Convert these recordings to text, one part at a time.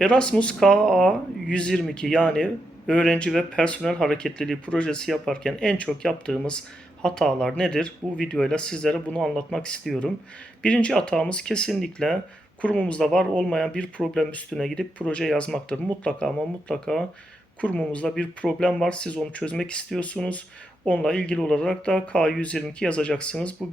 Erasmus KA 122 yani öğrenci ve personel hareketliliği projesi yaparken en çok yaptığımız hatalar nedir? Bu videoyla sizlere bunu anlatmak istiyorum. Birinci hatamız kesinlikle kurumumuzda var olmayan bir problem üstüne gidip proje yazmaktır. Mutlaka ama mutlaka kurumumuzda bir problem var. Siz onu çözmek istiyorsunuz. Onunla ilgili olarak da K122 yazacaksınız. Bu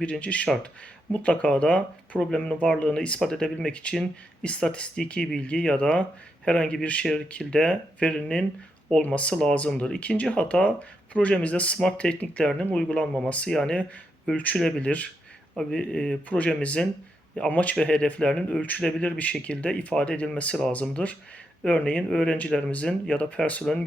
birinci şart. Mutlaka da problemin varlığını ispat edebilmek için istatistiki bilgi ya da herhangi bir şekilde verinin olması lazımdır. İkinci hata projemizde smart tekniklerinin uygulanmaması yani ölçülebilir. Abi, e, projemizin amaç ve hedeflerinin ölçülebilir bir şekilde ifade edilmesi lazımdır. Örneğin öğrencilerimizin ya da personelin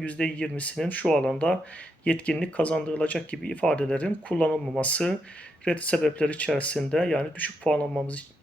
%20'sinin şu alanda yetkinlik kazandırılacak gibi ifadelerin kullanılmaması red sebepleri içerisinde yani düşük puan almamız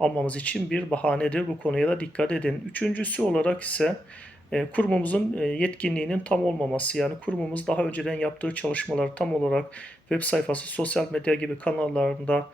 almamız için bir bahanedir. Bu konuya da dikkat edin. Üçüncüsü olarak ise e, kurumumuzun e, yetkinliğinin tam olmaması yani kurumumuz daha önceden yaptığı çalışmalar tam olarak web sayfası, sosyal medya gibi kanallarında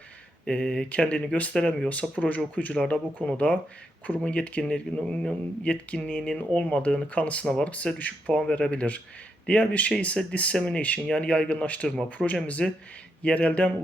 e, kendini gösteremiyorsa proje okuyucular da bu konuda kurumun yetkinliğinin, yetkinliğinin olmadığını kanısına varıp size düşük puan verebilir. Diğer bir şey ise dissemination yani yaygınlaştırma. Projemizi yerelden